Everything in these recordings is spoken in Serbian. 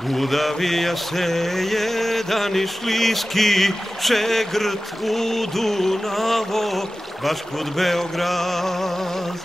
Udavija se jedan i šliski šegrt u Dunavo, baš kod Beograd.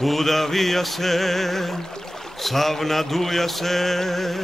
Udavija se, sav naduja se,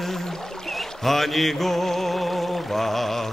a njegova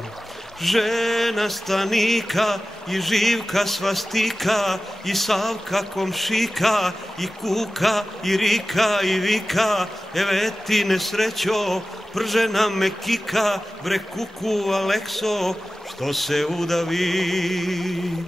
žena stanika i živka svastika i savka komšika i kuka i rika i vika eve ti nesrećo pržena me kika bre kuku Alekso što se udavi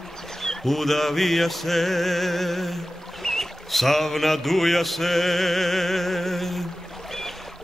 udavija se sav naduja se.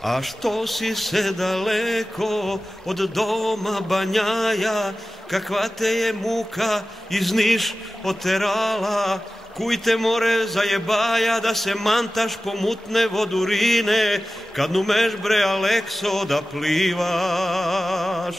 A što si se daleko od doma banjaja, kakva te je muka iz Niš oterala, kuj te more zajebaja da se mantaš po mutne vodurine, kad numeš bre Alekso da plivaš.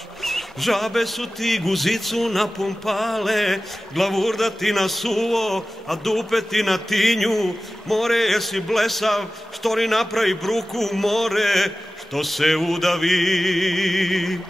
Žabe su ti guzicu napumpale, glavurda ti na suvo, a dupe ti na tinju. More jesi blesav, što li napravi bruku more, što se udavi,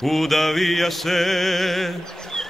udavija se,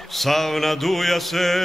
sav naduja se.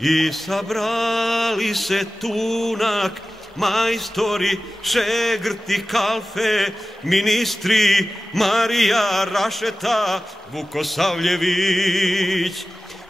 I sabrali se tunak, majstori, šegrti, kalfe, ministri, Marija Rašeta, Vukosavljević,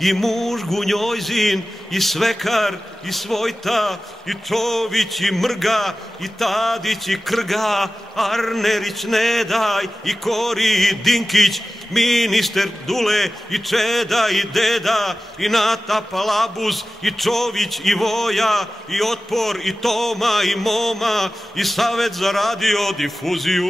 i muž Gunjojzin, i Svekar, i Svojta, i Čović, i Mrga, i Tadić, i Krga, Arnerić, Nedaj, i Kori, i Dinkić, minister Dule, i Čeda, i Deda, i Nata Palabuz, i Čović, i Voja, i Otpor, i Toma, i Moma, i Savet za radio difuziju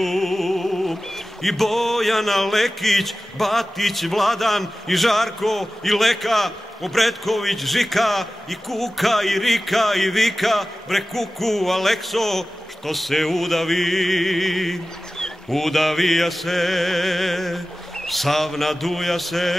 i Bojana Lekić, Batić, Vladan i Žarko i Leka, Obretković, Žika i Kuka i Rika i Vika, bre Kuku, Alekso, što se udavi, udavija se, sav naduja se.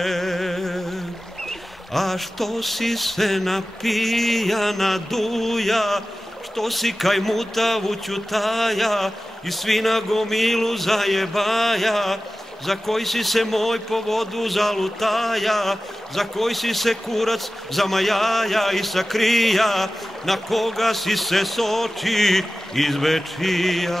A što si se napija, duja, što si kaj mutavu čutaja i svina gomilu zajebaja, za koji si se moj po vodu zalutaja, za koji si se kurac zamajaja i sakrija, na koga si se soči izvečija.